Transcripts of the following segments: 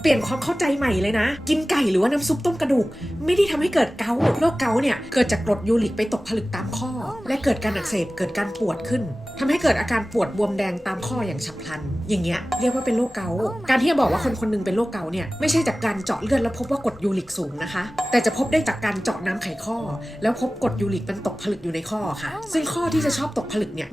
เปลี่ยนความเข้าใจใหม่เลยนะ กินไก่หรือว่าน้ำซุปต้มกระดูก ไม่ได้ทำให้เกิดเกาต์โรคเกาต์เนี่ยเกิดจากกรดยูริกไปตกผลึกตามข้อ และเกิดการอักเสบเกิดการปวดขึ้นทำให้เกิดอาการปวดบวมแดงตามข้ออย่างฉับพลัน อย่างเงี้ยเรียกว่าเป็นโรคเกาต์การที่จะบอกว่าคนคนหนึงเป็นโรคเกาต์เนี่ยไม่ใช่จากการเจาะเลือดแล้วพบว่ากรดยูริกสูงนะคะ แต่จะพบได้จากการเจาะน้ำไขข้อ แล้วพบกรดยูริกมันตกผลึกอยู่ในข้อค่ะ ซึ่งข้อที่จะชอบตกผลึกเนี่ย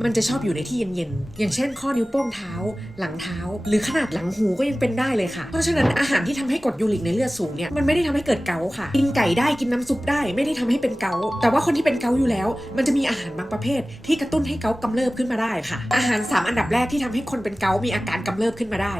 มันจะชอบอยู่ในที่เย็นๆอย่างเช่น ข้อนิ้วโป้งเท้า หลังเท้า หรือขนาดหลังหูก็ยังเป็นได้เลยค่ะ เพราะฉะนั้นอาหารที่ทำให้กรดยูริกในเลือดสูงเนี่ยมันไม่ได้ทำให้เกิดเกาต์ค่ะกินไก่ได้กินน้ำซุปได้ไม่ได้ทำให้เป็นเกาต์แต่ว่าคนที่เป็นเกาต์อยู่แล้ว มันจะมีอาหารบางประเภท ที่กระตุ้นให้เกาต์กำเริบขึ้นมาได้ค่ะ อาหารสามอันดับแรกที่ทำให้คนเป็นเกาต์มีอาการกำเริบขึ้นมาได้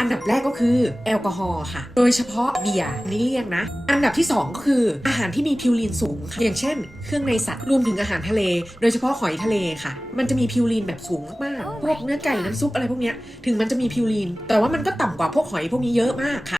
อันดับแรกก็คือแอลกอฮอล์ค่ะ โดยเฉพาะเบียร์นี่เลี่ยงนะ อันดับที่ 2 ก็คืออาหารที่มีพิวรีนสูงค่ะอย่างเช่น เครื่องในสัตว์รวมถึงอาหารทะเล โดยเฉพาะหอยทะเลค่ะ มันจะมีพิวรีนแบบสูงมากๆพวกเนื้อไก่น้ำซุปอะไรพวกเนี้ยถึงมันจะมีพิวรีน แต่ว่ามันก็ต่ำกว่าพวกหอยพวกนี้เยอะมากค่ะ